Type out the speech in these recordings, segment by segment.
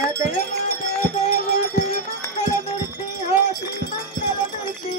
जय देवा जय देवा श्री मंगलमूर्ती हो श्री मंगलमूर्ती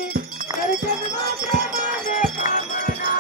दर्शन मात्र माझे कामना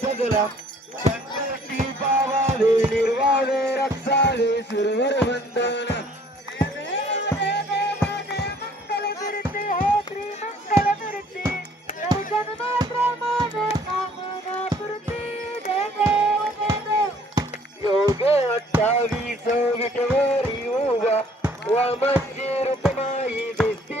विटवरी उभा वामनची रुक्माई दिसती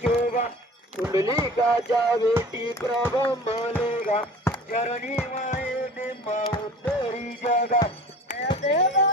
शोभा कुंडलिकाच्या वेटी प्रबंबलेगा चरणी माये निम्मा उत्तरी जगा देवा देवा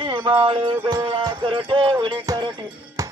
जय माळ गोळा कर करटी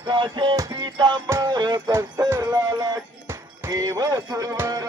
कासे पीतांबर कस्तूर लालाची देव सुरवर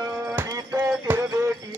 नीत तिरबेटी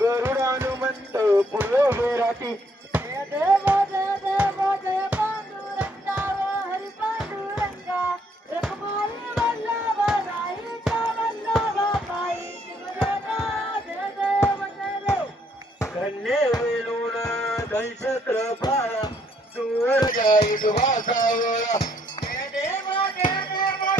गरुडानुमंत फुलो बेराटी जय देव जय देव जय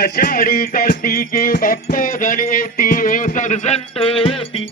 आषाढी कार्तिकी भक्त गण येती ओ सरसंत येती.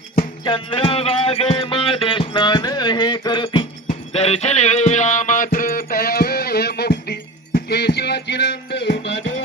चंद्रभागेमध्ये स्नान हे करती. दर्शन वेळा मात्र तयावे मुक्ती. केशवाची नंद माधवाची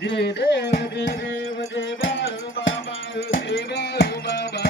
जय देव जय देव जय बाळू बाबा श्री बाळू बाबा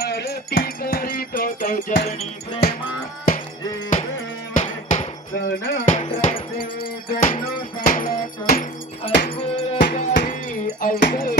आरती करीतो तो चरणी प्रेमा जय देव सनात्राचे जन्म कालात अंकुर गावी अवतरले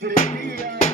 Mr. Leon.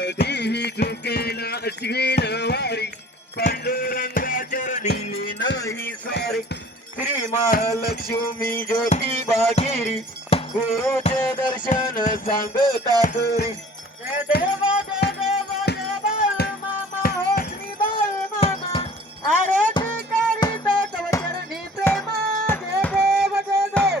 तव चरणी प्रेमा जय देव जय देव.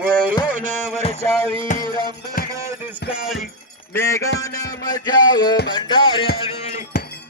वरून वर्षावी रामदुर्ग दुष्काळी मेघान मजाव भंडाऱ्या वेळी.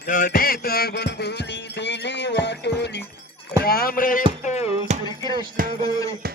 नदीत गुणगुणी दिली वाटोली. राम रहीम तू श्रीकृष्ण गोळी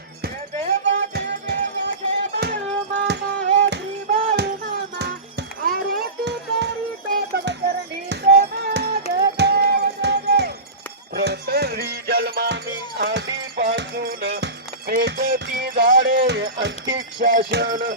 अंतिक्षासन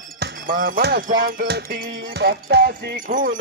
मामा सांगती भक्ता शिकून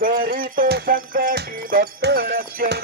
करीतो संकटी भक्त रक्षण.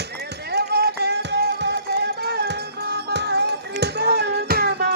जय देव जय देव जय बाळ मामा हो श्री बाळ मामा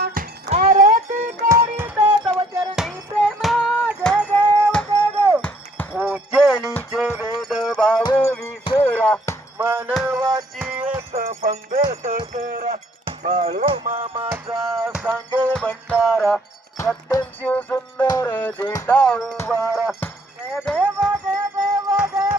आरती करीत तव चरणी प्रेमा जय देव जय देव उच्च नीच वेद भाव विसरा मानवाची एक पंगत करा. बाळू मामाचा सांगे भंडारा सत्यम शिव सुंदर झेंडा उभारा जय देव जय जय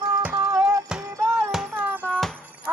मामा हो श्री मामा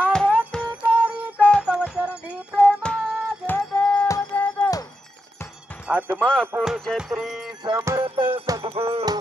आरती करीत तव चरणी प्रेमा जय देव जय देव आत्मा पुरुषेत्री समर्थ सद्गुरु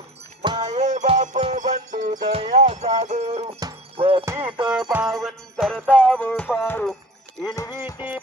माये बाप बंधू दया सागुरु पतित पावन करता वो पारू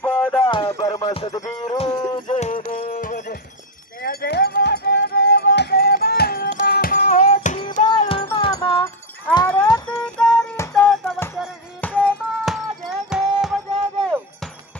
पदा परम सद्गुरु जय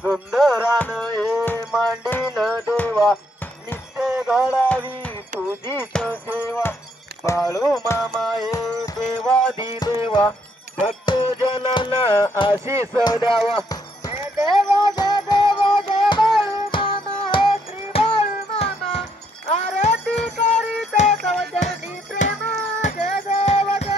सुंदरान हे मांडील देवा नित्य घडावी तुझीच सेवा बाळू मामा हे देवादी देवा भक्त जनांना आशीष द्यावा.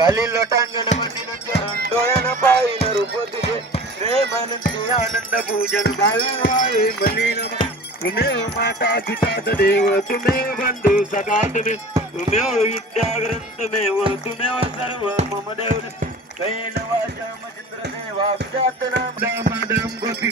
खाली लोटांगण मंदिर डोळ्यानं पाहिलं रूप तुझे आनंद पूजन भावे माता पितात देव तुम्हेव बंधू सदा तुम्ही. तुम्हेव विद्या ग्रंथमेव सर्व मम देव.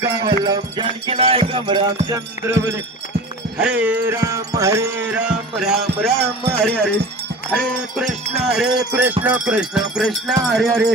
राम वल्लम जानकी नायकम रामचंद्र हरे राम हरे राम राम राम हरे हरे. हरे कृष्ण हरे कृष्ण कृष्ण कृष्ण हरे हरे.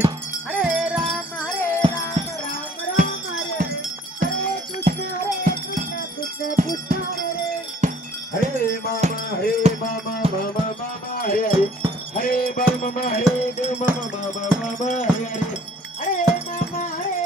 हरे राम हरे राम राम राम हरे. हरे कृष्ण हरे कृष्ण कृष्ण कृष्ण हरे हरे. हरे मामा हरे मामा मामा मामा हरे हरे. हरे बल मामा हरे देव मामा मामा मामा हरे हरे. हरे मामा हरे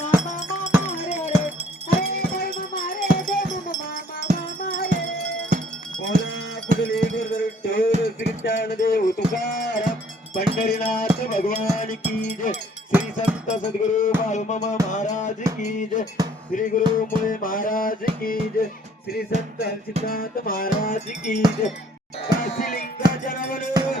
गुरुदर श्री ज्ञानदेव तुकाराम पंढरीनाथ भगवान की जय. श्री संत सद्गुरु बाळूमामा महाराज की जय. श्री गुरु मुळे महाराज की जय. श्री संत हर्षनाथ महाराज की जय. काशीलिंगाच्या नावानं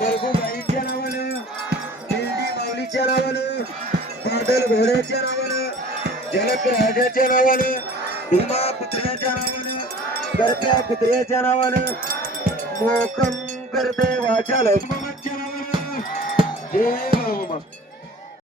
मरगुबाईच्या नावानं दिल्ली माऊलीच्या नावानं बादल घोड्याच्या नावानं जनक राजाच्या नावानं भीमा पुतळ्याच्या नावानं कर्त्या पुतळ्याच्या नावानं मोकम करते वाचाल नावानं जय बाबा